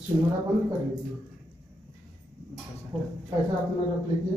सिंगड़ा बंद कर लीजिए। पैसा अपना रख लीजिए।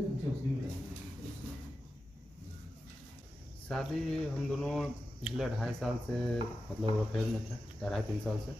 शादी हम दोनों पिछले ढाई साल से मतलब अफेयर में थे अढ़ाई तीन साल से।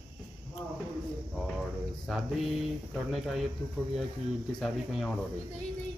और शादी करने का ये तुक हो गया कि उनकी शादी कहीं और हो रही थी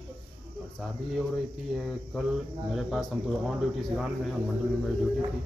और शादी ये हो रही थी ये कल मेरे पास हम तो ऑन ड्यूटी सिवान में हैं और मंडल में मेरी ड्यूटी थी।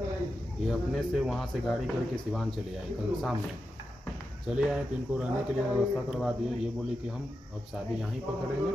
ये अपने से वहाँ से गाड़ी करके सिवान चले आए कल शाम में। चले आए तो इनको रहने के लिए व्यवस्था करवा दिए ये बोले कि हम अब शादी यहीं पर करेंगे।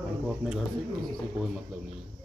हमको अपने घर से किसी से कोई मतलब नहीं है।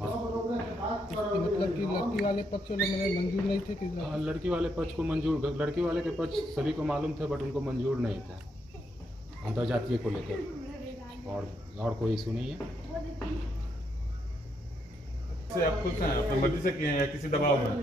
मतलब कि लड़की वाले पक्ष वाले मैंने मंजूर नहीं थे कि हाँ, लड़की वाले पक्ष को मंजूर। लड़की वाले के पक्ष सभी को मालूम थे बट उनको मंजूर नहीं था। अंतर्जातीय को लेकर। और और कोई इशू नहीं है। से आप खुश हैं? अपनी मर्ज़ी से किए हैं या किसी दबाव में?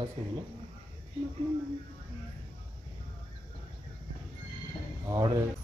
बस बोलो? और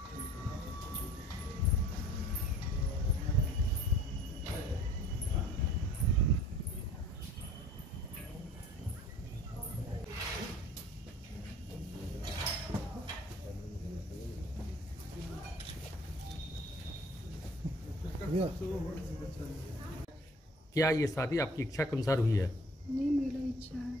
क्या ये शादी आपकी इच्छा के अनुसार हुई है? नहीं मेरा इच्छा है।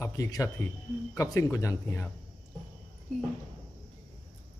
आपकी इच्छा थी। कब से इनको जानती हैं आप?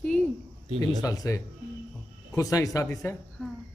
तीन। साल से। खुश हैं इस शादी से? हाँ।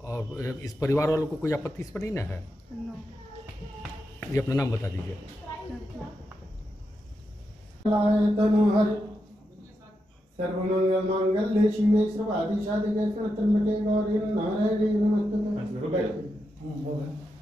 और इस परिवार वालों को कोई आपत्ति इस पर नहीं ना है? ये अपना नाम बता दीजिए। सर्वमंगल मांगल्ये शिवे सर्वादिशादिके त्र्यंबके गौरी नारायणी नमस्तुते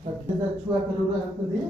तथ्यता छुआ आपको दिए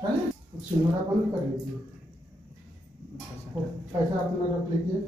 चले सिंगड़ा बंद कर लीजिए पैसा अपना रख लीजिए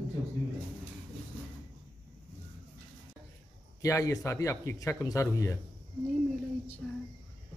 क्या ये शादी आपकी इच्छा के अनुसार हुई है? नहीं मेरा इच्छा है।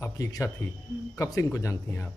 आपकी इच्छा थी। कब से इनको जानती हैं आप?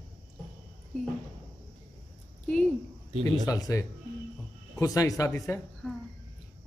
कि तीन साल से। खुश हैं इस शादी से? हाँ।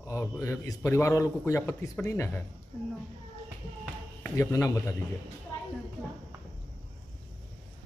और इस परिवार वालों को कोई आपत्ति इस पर नहीं ना है? जी ये अपना नाम बता दीजिए।